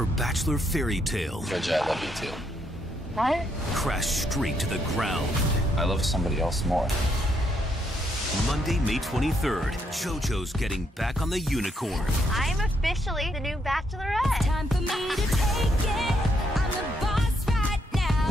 her bachelor fairy tale JoJo, I love you too. What? crashed straight to the ground. I love somebody else more. Monday, May 23rd, JoJo's getting back on the unicorn. I'm officially the new bachelorette. Time for me to take it. I'm the boss right now.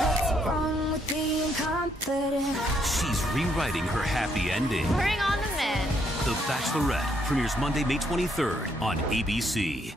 What's wrong with being confident? She's rewriting her happy ending. Bring on the men. The Bachelorette premieres Monday, May 23rd on ABC.